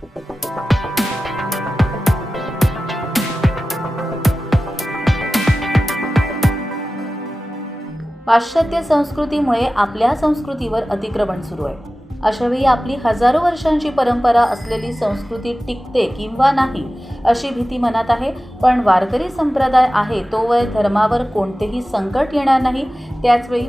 पाश्चात्य संस्कृतीमुळे आपल्या संस्कृतीवर अतिक्रमण सुरू आहे. अशावेळी आपली हजारो वर्षांची परंपरा असलेली संस्कृती टिकते किंवा नाही अशी भीती मनात आहे. पण वारकरी संप्रदाय आहे तोवर धर्मावर कोणतेही संकट येणार नाही. त्याचवेळी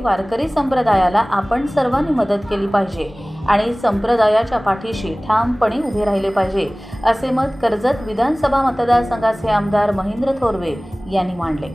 वारकरी संप्रदायाला आपण सर्वांनी मदत केली पाहिजे. आणि संप्रदायाच्या पाठीशी ठामपणे उभे राहिले पाहिजे असे मत कर्जत विधानसभा मतदारसंघाचे आमदार महेंद्र थोरवे यांनी मांडले.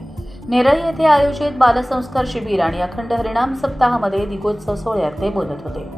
नेरळ येथे आयोजित बालसंस्कार शिबिर आणि अखंड हरिणाम सप्ताहामध्ये दीपोत्सव सोहळ्यात ते बोलत होते.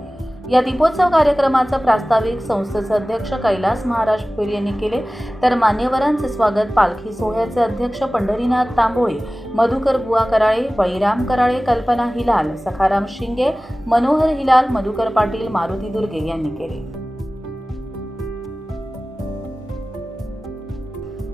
या दीपोत्सव कार्यक्रमाचं प्रास्ताविक संस्थेचे अध्यक्ष कैलास महाराज पेर यांनी केले. तर मान्यवरांचे स्वागत पालखी सोहळ्याचे अध्यक्ष पंढरीनाथ तांबोळे मधुकर बुवा कराळे बळीराम कराळे कल्पना हिलाल सखाराम शिंगे मनोहर हिलाल मधुकर पाटील मारुती दुर्गे यांनी केले.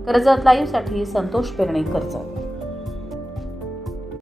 कर्जत लाईव्हसाठी संतोष पेरणे कर्जत